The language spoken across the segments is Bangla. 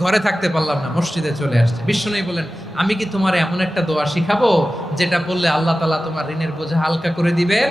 ঘরে থাকতে পারলাম না, মসজিদে চলে আসছে। বিষ্ণু বলেন আমি কি তোমার এমন একটা দোয়া শিখাবো, যেটা বললে আল্লাহ তালা তোমার ঋণের বোঝা হালকা করে দিবেন?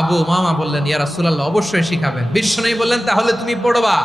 আবু মামা বললেন, ইয়া রাসূলুল্লাহ, অবশ্যই শিখাবেন। বিষ্ণু বললেন, তাহলে তুমি পড়বা,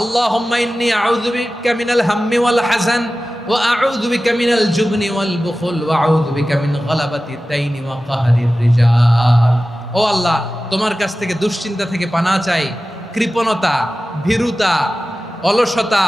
আল্লাহুম্মা ইন্নী আউযু বিকা মিনাল হাম্মি ওয়াল হাযান, ওয়া আউযু বিকা মিনাল জুবনি ওয়াল বুখল, ওয়া আউযু বিকা মিন গালাবাতি দাইনি ওয়া কাহরির ও আল্লাহ, তোমার কাছ থেকে দুশ্চিন্তা থেকে পানা চাই, কৃপণতা, ভীরুতা, অলসতা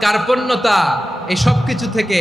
কার্পণ্যতা, এই সব কিছু থেকে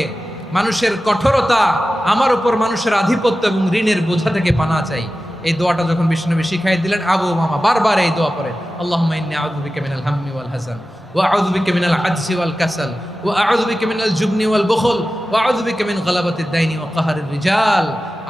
মানুষের কঠোরতা, আমার উপর মানুষের আধিপত্য এবং ঋণের বোঝা থেকে পানা চাই। এই দোয়াটা যখন বিষ্ণুনবী শিখাই দিলেন, আবু মামা বারবার এই দোয়া পড়ে। আল্লাহুম্মা ইন্নী আউযু বিকা মিনাল হাম্মি ওয়াল হাসান, ওয়া আউযু বিকা মিনাল আজজি ওয়াল কাসাল, ওয়া আউযু বিকা মিনাল জুবনি ওয়াল বুখল, ওয়া আউযু বিকা মিন গালাবাতিদ দাইনি ওয়া কাহরির রিজাল।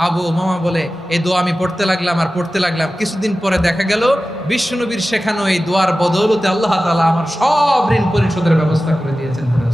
আবু মামা বলে, এই দোয়া আমি পড়তে লাগলাম আর পড়তে লাগলাম। কিছুদিন পরে দেখা গেল বিষ্ণুনবীর শেখানো এই দোয়ার বদৌলতে আল্লাহ তাআলা আমার সব ঋণ পরিশোধের ব্যবস্থা করে দিয়েছেন পড়ে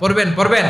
পড়বেন পড়বেন?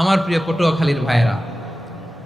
আমার প্রিয় পটুয়াখালীর ভাইয়েরা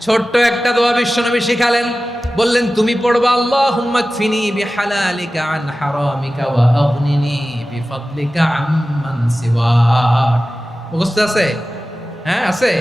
ছোট্ট একটা দোয়া বিশ্বনবী শিখালেন। বললেন, তুমি পড়বা, আল্লাহুম্মা কফিনি বিহালালিকা আন হারামিকা ওয়া আগনিনি বিফাদলিকা আম্মান সিওয়াক। মুখস্থ আছে? হ্যাঁ আছে।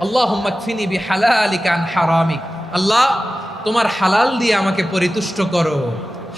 আল্লাহুম্মা কফিনি বিহালালিকা আন হারামিক। আল্লাহ, তোমার হালাল দিয়ে আমাকে পরিতুষ্ট করো,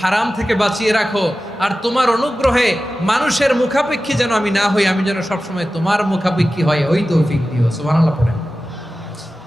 হারাম থেকে বাঁচিয়ে রাখো, আর তোমার অনুগ্রহে মানুষের মুখাপেক্ষী যেন আমি না হই, আমি যেন সবসময় তোমার মুখাপেক্ষী হয় ওই তৌফিক দিও। সুবহানাল্লাহ পড়েন।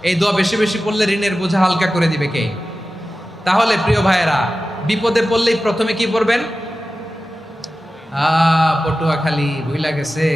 এই দোয়া বেশি বেশি পড়লে ঋণের বোঝা হালকা করে দিবে কে? তাহলে প্রিয় ভাইয়েরা, বিপদে পড়লেই প্রথমে কি পড়বেন? আ পটুয়া খালি ভুইলা গেছে?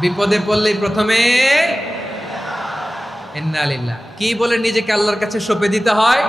বিপদে পড়লেই প্রথমে কি বলে নিজেকে আল্লাহর কাছে সঁপে দিতে হয়?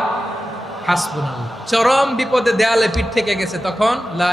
চরম বিপদে দেয়ালে পিঠ থেকে গেছে তখন, লা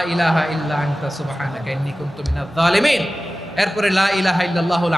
এরপরে লা ইলাহা ইল্লাল্লাহুল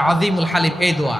হালিম, এই দোয়া।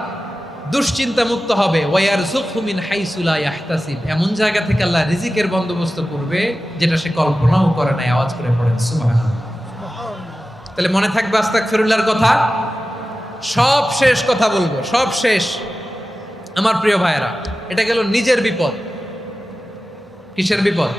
দুশ্চিন্তা মুক্ত হবে ওয়ার সুখমিন হাইসুলা ইয়াহতাসিব। এমন জায়গা থেকে আল্লাহ রিজিকের বন্দোবস্ত করবে, যেটা সে কল্পনাও করে নাই, আওয়াজ করে পড়েন, সুবহানাল্লাহ। তাহলে মনে থাকবে আস্তাক ফিরুল্লাহর কথা? সব শেষ কথা বলব, সব শেষ। আমার প্রিয় ভাইয়েরা, এটা গেল নিজের বিপদ। কিসের বিপদ?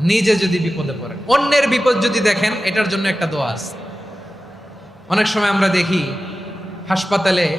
নিজে যদি বিপদে পড়েন। অন্যের বিপদ যদি দেখেন, এটার জন্য একটা দোয়া আছে। অনেক সময় আমরা দেখি, হাসপাতালে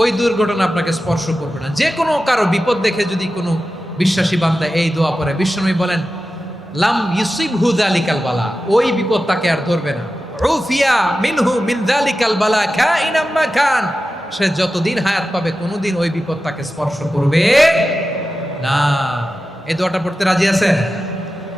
ওই দুর্ঘটনা আপনাকে স্পর্শ করবে না। যে কোনো কারও বিপদ দেখে যদি কোনো বিশ্বাসী বান্দা এই দোয়া পরে বিশ্বনবী বলেন, লাম ইউসিব হু দালিকাল বালা ওই বিপদ তাকে আর ধরবে না। রুফিয়া মিনহু মিন দালিকাল বালা খাইন আম্মা খান সে যতদিন হায়াত পাবে, কোনোদিন ওই বিপদ তাকে স্পর্শ করবে না। এই দোয়াটা পড়তে রাজি আছেন?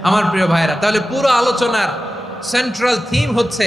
আমার প্রিয় ভাইরা তাহলে পুরো আলোচনার সেন্ট্রাল থিম হচ্ছে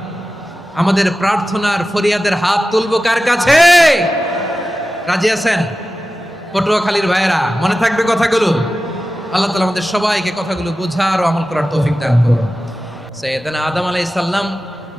আমাদের প্রার্থনার ফরিয়াদের হাত তুলব কার কাছে? রাজি আছেন? পটুয়াখালীর ভাইয়েরা, মনে থাকবে কথাগুলো? আল্লাহ তালা আমাদের সবাইকে কথাগুলো বোঝার ও আমল করার তৌফিক দান করুন। সৈয়দানা আদম আলাই সাল্লাম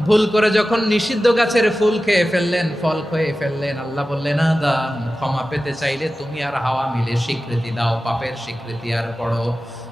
ভুল করে যখন নিষিদ্ধ গাছের ফুল খেয়ে ফেললেন ফল খেয়ে ফেললেন আল্লাহ বললেন আদম ক্ষমা পেতে চাইলে তুমি আর হাওয়া মিলে স্বীকৃতি দাও পাপের স্বীকৃতি আর পড়ো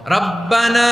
রব্বানা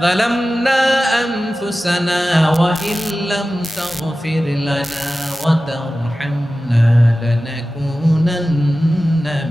ظلمنا أنفسنا وإن لم تغفر لنا وترحمنا لنكونن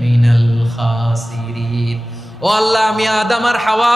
من الخاسرين ও আল্লাহ আমি আদম আর হাওয়া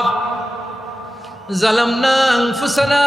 জালামনা আনফুসানা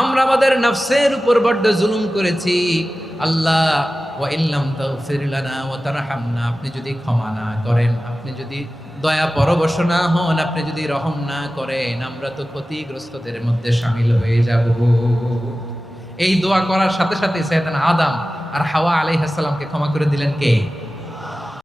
আমরা আমাদের নফসের উপর বড্ড জুলুম করেছি। আল্লাহ আপনি যদি ক্ষমা না করেন, আপনি যদি দয়া পরবশ না হন, আপনি যদি রহম না করেন, আমরা তো ক্ষতিগ্রস্তদের মধ্যে সামিল হয়ে যাব। এই দোয়া করার সাথে সাথে আদম আর হাওয়া আলাইহিস সালামকে ক্ষমা করে দিলেন কে?